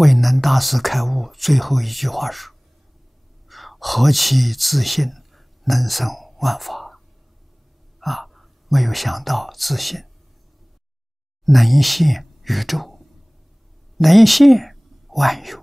慧能大师开悟最后一句话是：“何其自信，能生万法。”啊，没有想到自信能现宇宙，能现万有。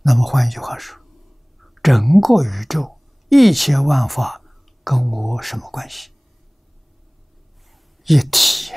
那么换一句话说，整个宇宙一切万法跟我什么关系？一体。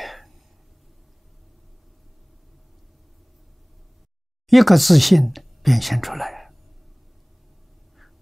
一个自信变现出来，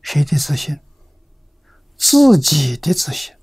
谁的自信？自己的自信。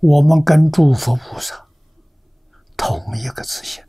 我们跟诸佛菩萨同一个自信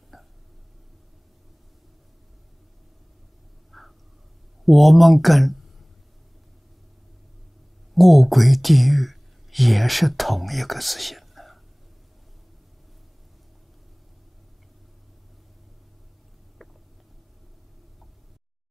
我们跟恶鬼地狱也是同一个自信。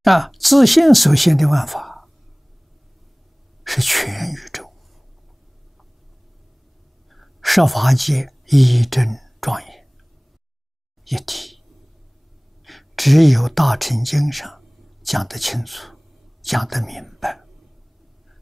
啊，自信所现的万法是全宇宙，设法界一真庄严一体。只有大乘经上讲得清楚，讲得明白，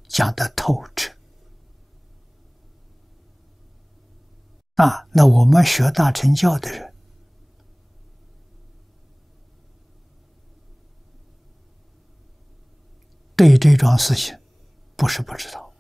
讲得透彻。啊，那我们学大乘教的人。对这桩事情，不是不知道。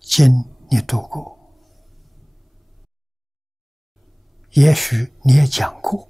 经你读过，也许你也讲过。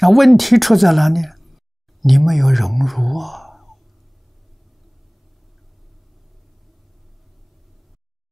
那问题出在哪里？你没有融入啊！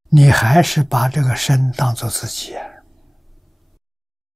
你还是把这个身当做自己，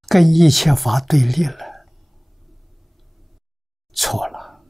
跟一切法对立了。错了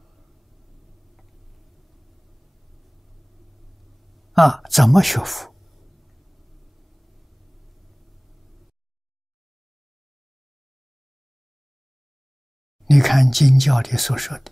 啊！怎么学佛？你看经教里所说的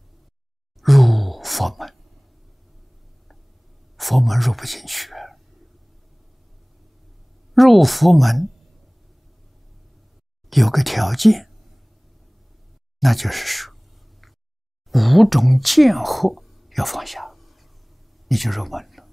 “入佛门”，佛门入不进去。入佛门有个条件。那就是说，五种见惑要放下，你就入门了。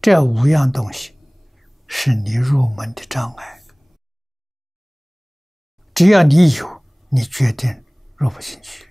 这五样东西是你入门的障碍，只要你有，你决定入不进去。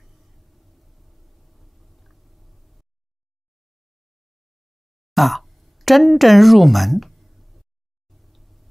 啊，真正入门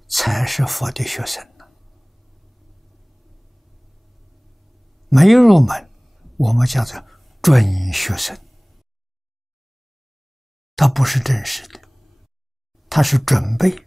才是佛的学生。没入门，我们叫做准学生，他不是正式的，他是准备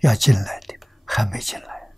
要进来的，还没进来，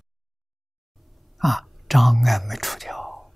啊，障碍没除掉。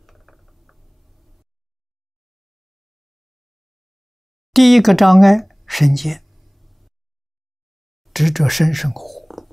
第一个障碍，身见，执着生生活，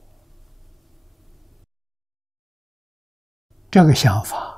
这个想法。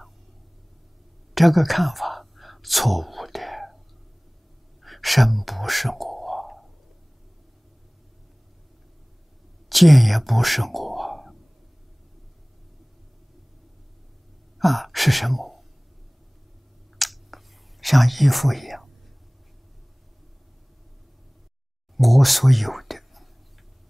这个看法错误的，身不是我，剑也不是我，啊，是什么？像衣服一样，我所有的，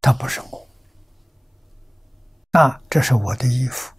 它不是我，啊，这是我的衣服。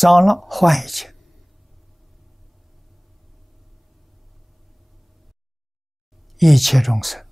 脏了换一件。一切众生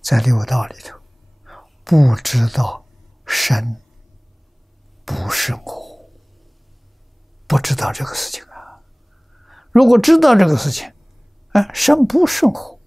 在六道里头，不知道神不是我，不知道这个事情啊。如果知道这个事情，哎，身不是我，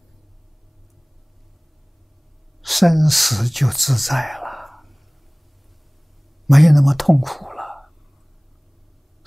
生死就自在了，没有那么痛苦了。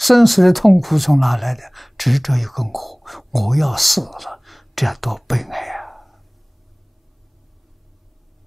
生死的痛苦从哪来的？执着一个我，我要死了，这样多悲哀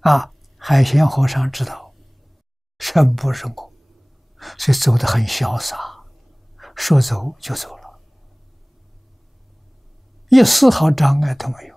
啊！啊，海贤和尚知道，生不是我，所以走得很潇洒，说走就走了，一丝毫障碍都没有。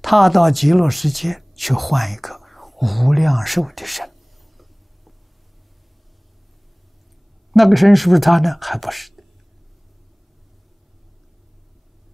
他到极乐世界去换一个无量寿的身，那个身是不是他呢？还不是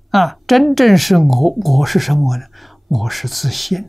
啊，真正是我，我是什么呢？我是自信。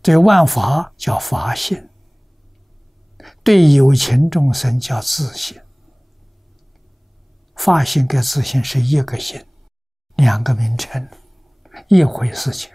对万法叫法性，对有情众生叫自性。法性跟自性是一个性，两个名称，一回事情。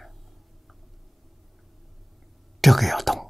这个要懂，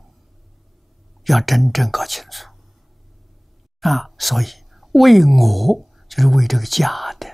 要真正搞清楚啊！所以为我就是为这个假的，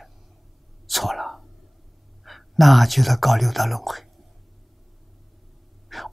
错了，那就得搞六道轮回。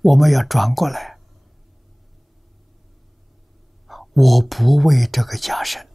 我们要转过来，我不为这个假身，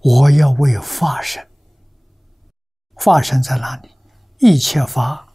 我要为法身。法身在哪里？一切法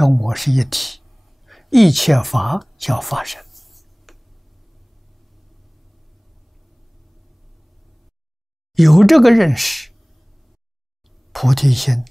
跟我是一体，一切法叫法身。有这个认识，菩提心。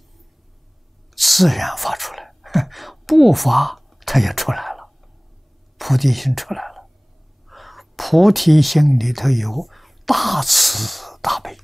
自然发出来，不发它也出来了，菩提心出来了。菩提心里头有大慈大悲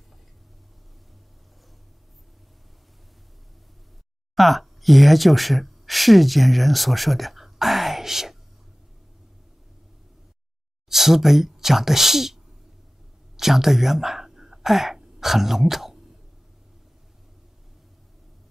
啊，也就是世间人所说的爱心。慈悲讲的细，讲的圆满，爱很笼统。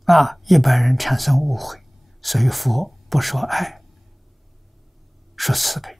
啊，一般人产生误会，所以佛不说爱，说慈悲。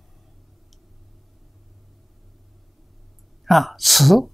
啊，慈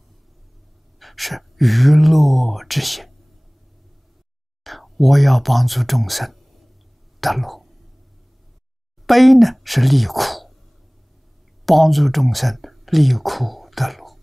是娱乐之心，我要帮助众生得乐；悲呢是离苦，帮助众生离苦得乐。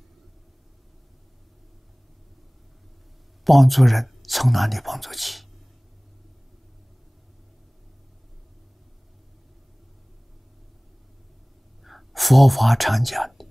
帮助人。从哪里帮助起？佛法常讲的，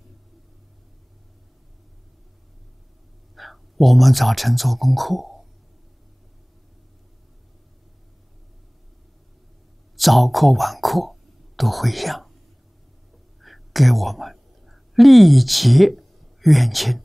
我们早晨做功课，早课晚课都回向，给我们历劫冤亲。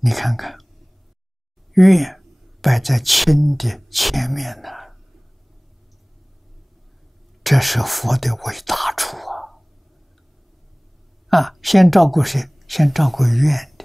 你看看，愿摆在亲的前面呢，这是佛的伟大处啊！啊，先照顾谁？先照顾愿的，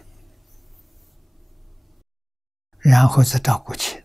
然后再照顾亲。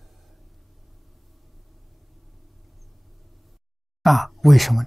啊，为什么？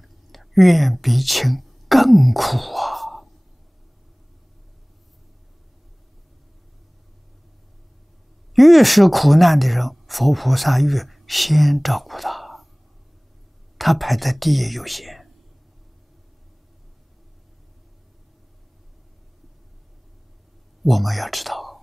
愿比亲更苦啊！越是苦难的人，佛菩萨越先照顾他，他排在第一优先。我们要知道，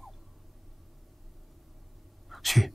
去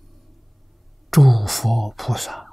诸佛菩萨、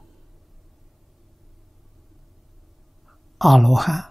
阿罗汉，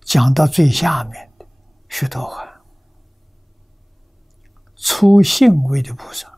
讲到最下面的须陀洹。出性位的菩萨，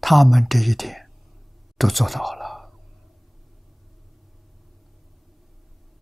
他们这一点都做到了。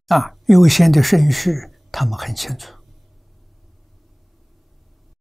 啊，优先的顺序他们很清楚。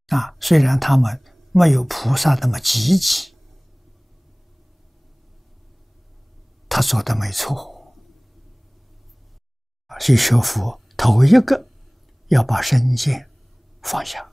啊，虽然他们没有菩萨那么积极，他做的没错。所以学佛头一个要把身见。放下，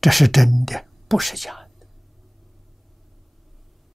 这是真的，不是假的。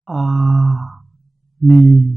阿弥